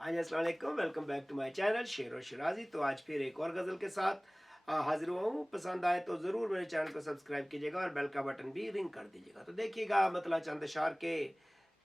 ہاں جی السلام علیکم welcome back to my channel شیر و شرازی تو آج پھر ایک اور غزل کے ساتھ حاضر ہوا ہوں۔ پسند آئے تو ضرور میرے چینل کو سبسکرائب کیجیے گا اور بیل کا بٹن بھی رنگ کر دیجیے گا۔ تو دیکھیے گا، مطلع چند اشار کے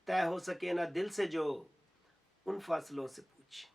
طے ہو سکے نہ دل سے جو ان فاصلوں سے پوچھ۔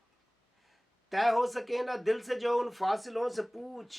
طے ہو سکے نہ دل سے جو ان فاصلوں سے پوچھ۔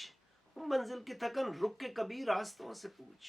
منزل کی تھکن رک کے کبھی راستوں سے پوچھ۔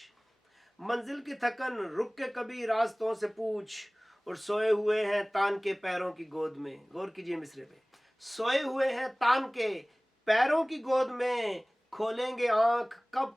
منزل کی تھکن رک کے کبھی راستوں سے پوچھ۔ اور سوئے ہوئے ہیں تان کے پیروں کی گود میں۔ غور کیجیے مصرے پہ۔ سوئے ہوئے ہیں تان کے پیروں کی گود میں۔ کھولیں گے آنکھ کب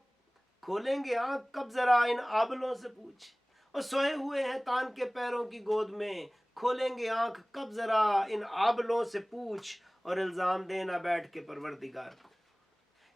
کھولیں گے آنکھ کب ذرا ان آبلوں سے پوچھ۔ اور سوئے ہوئے ہیں تان کے پیروں کی گود میں۔ کھولیں گے آنکھ کب ذرا ان آبلوں سے پوچھ۔ اور الزام دینا بیٹھ کے پروردگار کو۔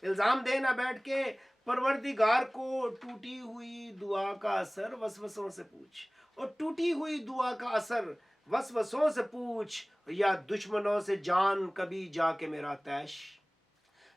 الزام دینا بیٹھ کے پروردگار کو ٹوٹی ہوئی دعا کا اثر وسوسوں سے پوچھ اور ٹوٹی ہوئی دعا کا اثر وسوسوں سے پوچھ یا دشمنوں سے جان کبھی جا کے میرا تیش؟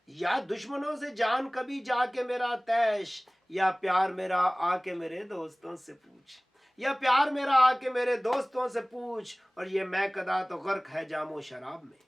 یا دشمنوں سے جان کبھی جا کے میرا تیش؟ یا پیار میرا آ کے میرے دوستوں سے پوچھ؟ یا پیار میرا آ کے میرے دوستوں سے پوچھ؟ اور یہ میں کدا تو غرق ہے جام و شراب میں۔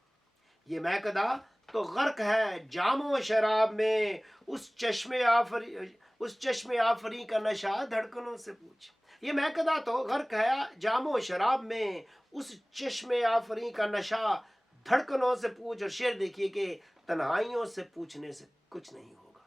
یہ میں کدا تو غرق ہے جام و شراب میں۔ اس چشم آفری، اس چشم آفری کا نشہ دھڑکنوں سے پوچھ۔ یہ میں کدا تو غرق ہے جام و شراب میں۔ اس چشم آفری کا نشہ دھڑکنوں سے پوچھ اور شعر دیکھیے کہ تنہائیوں سے پوچھنے سے کچھ نہیں ہوگا۔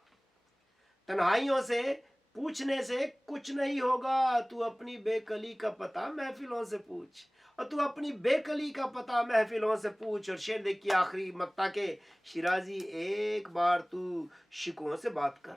تنہائیوں سے پوچھنے سے کچھ نہیں ہوگا، تو اپنی بے کلی کا پتہ محفلوں سے پوچھ۔ اور تو اپنی بے کلی کا پتہ محفلوں سے پوچھ۔ اور شعر دیکھیے آخری مقطع کے شیرازی ایک بار تو شکووں سے بات کر۔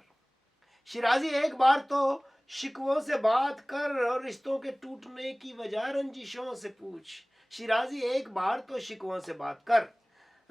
شیرازی ایک بار تو شکووں سے بات کر اور رشتوں کے ٹوٹنے کی وجہ رنجشوں سے پوچھ۔ شیرازی ایک بار تو شکووں سے بات کر۔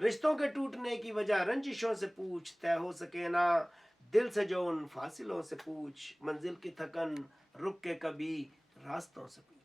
رشتوں کے ٹوٹنے کی وجہ رنجشوں سے پوچھ۔ طے ہو سکے نا دل سے جو ان فاصلوں سے پوچھ، منزل کی تھکن رک کے کبھی راستوں سے پوچھ۔